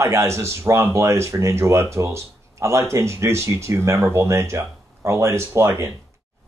Hi guys, this is Ron Blaze for Ninja Web Tools. I'd like to introduce you to Memorable Ninja, our latest plugin.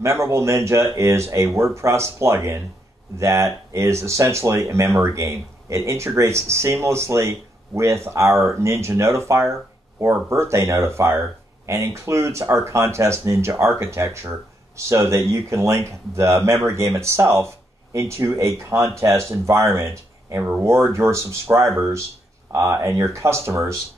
Memorable Ninja is a WordPress plugin that is essentially a memory game. It integrates seamlessly with our Ninja Notifier or Birthday Notifier and includes our Contest Ninja architecture so that you can link the memory game itself into a contest environment and reward your subscribers uh, and your customers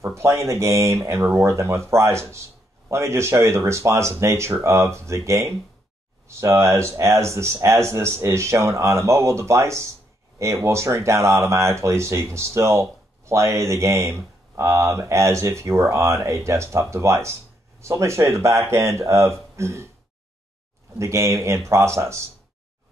for playing the game and reward them with prizes. Let me just show you the responsive nature of the game. So as, as this as this is shown on a mobile device, it will shrink down automatically so you can still play the game um, as if you were on a desktop device. So let me show you the back end of the game in process.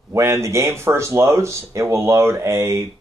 When the game first loads, it will load a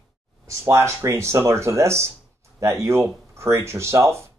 splash screen similar to this that you'll create yourself.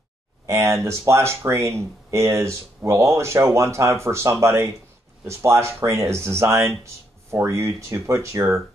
And the splash screen is will only show one time for somebody. The splash screen is designed for you to put your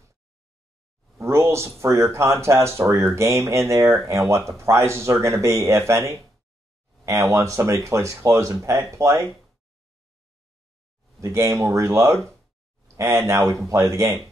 rules for your contest or your game in there and what the prizes are going to be, if any. And once somebody clicks close and play, the game will reload, and now we can play the game.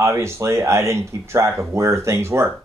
Obviously I didn't keep track of where things were.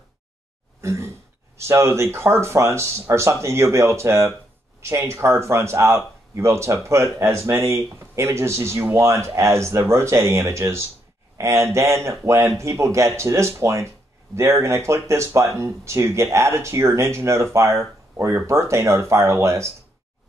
so the card fronts are something you'll be able to change card fronts out. You'll be able to put as many images as you want as the rotating images. And then when people get to this point, they're going to click this button to get added to your Ninja Notifier or your birthday notifier list.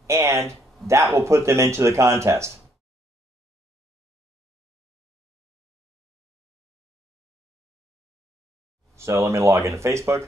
And that will put them into the contest. So let me log into Facebook.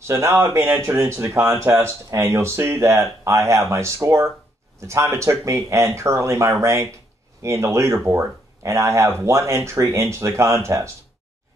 So now I've been entered into the contest, and you'll see that I have my score, the time it took me, and currently my rank in the leaderboard. And I have one entry into the contest.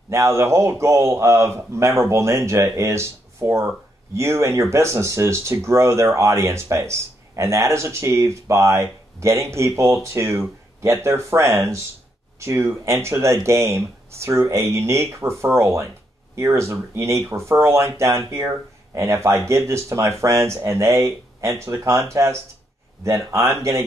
Now, the whole goal of Memorable Ninja is for you and your businesses to grow their audience base. And that is achieved by getting people to get their friends to enter the game through a unique referral link. Here is a unique referral link down here. And if I give this to my friends and they enter the contest, then I'm going to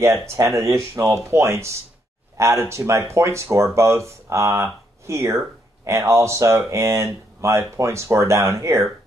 get 10 additional points added to my point score, both uh, here and also in my point score down here.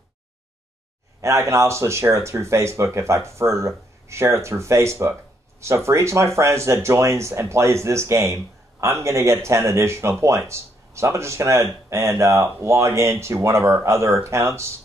And I can also share it through Facebook if I prefer to share it through Facebook. So for each of my friends that joins and plays this game, I'm going to get 10 additional points. So I'm just going to and uh, log into one of our other accounts,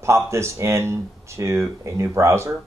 pop this into a new browser,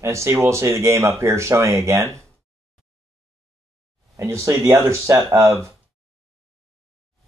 and see we'll see the game up here showing again. And you'll see the other set of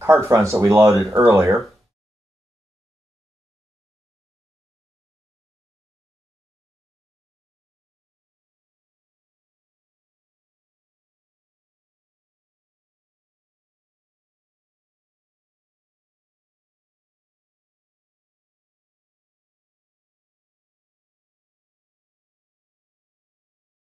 card fronts that we loaded earlier.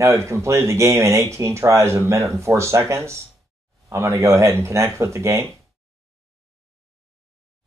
Now we've completed the game in 18 tries, a minute and four seconds. I'm going to go ahead and connect with the game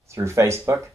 through Facebook.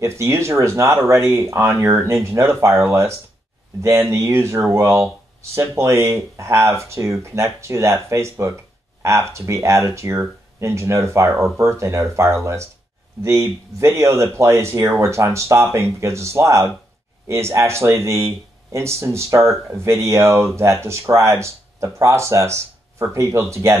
If the user is not already on your Ninja Notifier list, then the user will simply have to connect to that Facebook app to be added to your Ninja Notifier or Birthday Notifier list. The video that plays here, which I'm stopping because it's loud, is actually the instant start video that describes the process for people to get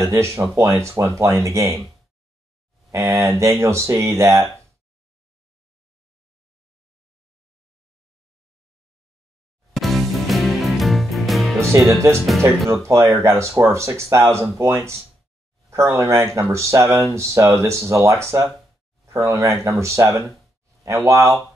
additional points when playing the game. And then you'll see that you'll see that this particular player got a score of 6,000 points, currently ranked number 7, so this is Alexa, currently ranked number 7. And while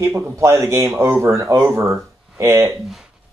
people can play the game over and over. It,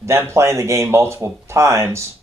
them playing the game multiple times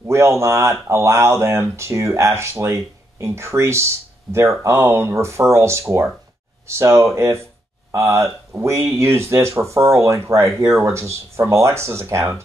will not allow them to actually increase their own referral score. So if uh, we use this referral link right here, which is from Alexa's account,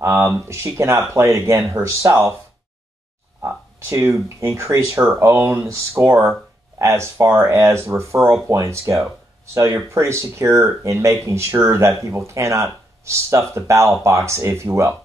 um, she cannot play it again herself uh, to increase her own score as far as the referral points go. So you're pretty secure in making sure that people cannot stuff the ballot box, if you will.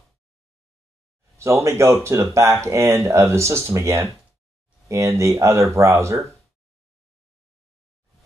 So let me go to the back end of the system again in the other browser.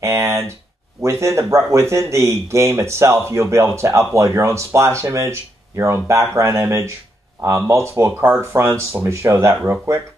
And within the within the game itself, you'll be able to upload your own splash image, your own background image, uh, multiple card fronts. Let me show that real quick.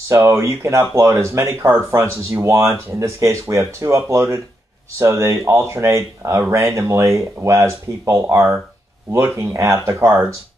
So you can upload as many card fronts as you want. In this case, we have two uploaded. So they alternate uh, randomly as people are looking at the cards.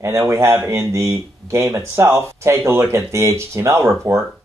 And then we have in the game itself, take a look at the HTML report.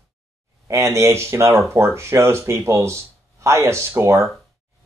And the HTML report shows people's highest score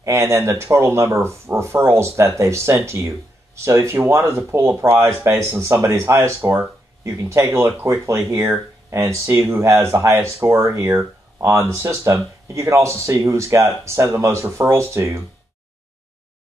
and then the total number of referrals that they've sent to you. So if you wanted to pull a prize based on somebody's highest score, you can take a look quickly here and see who has the highest score here on the system. And you can also see who's got sent the most referrals to.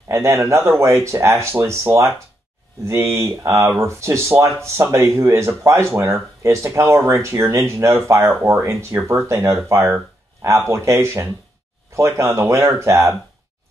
And then another way to actually select the uh, to select somebody who is a prize winner is to come over into your Ninja Notifier or into your Birthday Notifier application, click on the Winner tab,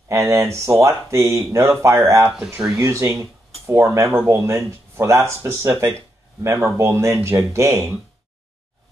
and then select the Notifier app that you're using for memorable for that specific memorable ninja game.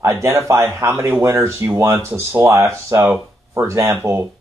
Identify how many winners you want to select. So, for example,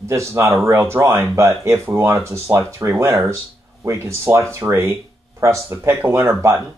this is not a real drawing, but if we wanted to select three winners, we could select three, press the pick a winner button.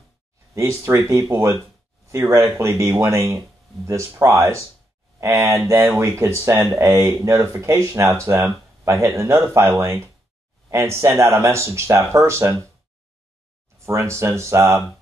These three people would theoretically be winning this prize. And then we could send a notification out to them by hitting the notify link and send out a message to that person. For instance, um,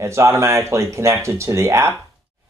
it's automatically connected to the app.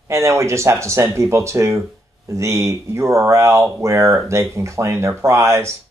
And then we just have to send people to the URL where they can claim their prize.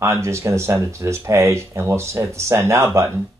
I'm just going to send it to this page and we'll hit the send now button.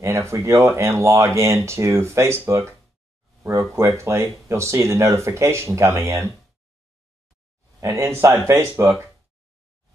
And if we go and log into Facebook real quickly, you'll see the notification coming in. And inside Facebook,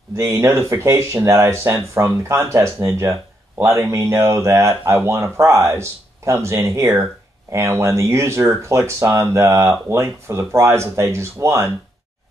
the notification that I sent from the Contest Ninja letting me know that I won a prize comes in here. And when the user clicks on the link for the prize that they just won,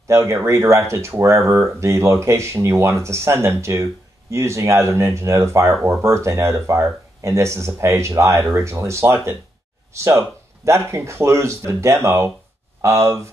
they'll get redirected to wherever the location you wanted to send them to using either Ninja Notifier or Birthday Notifier. And this is a page that I had originally selected. So that concludes the demo of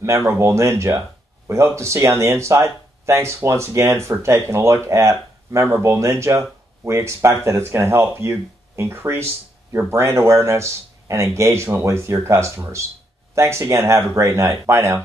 Memorable Ninja. We hope to see you on the inside. Thanks once again for taking a look at Memorable Ninja. We expect that it's going to help you increase your brand awareness and engagement with your customers. Thanks again. Have a great night. Bye now.